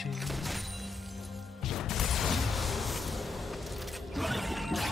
watching.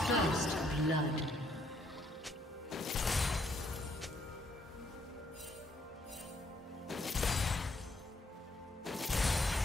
First blood.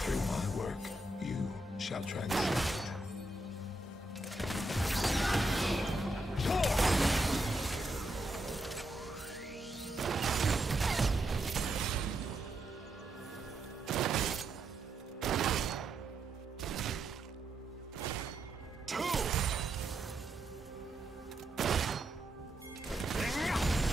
Through my work, you shall transcend.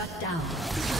Shut down.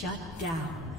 Shut down.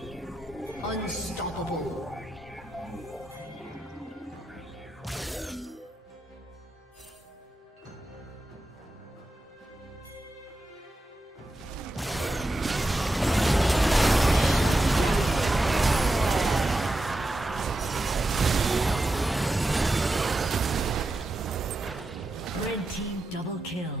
Kill.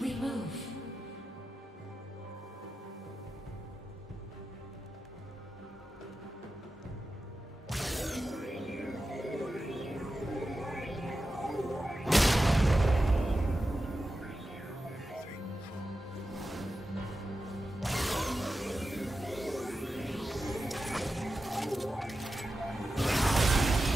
We move.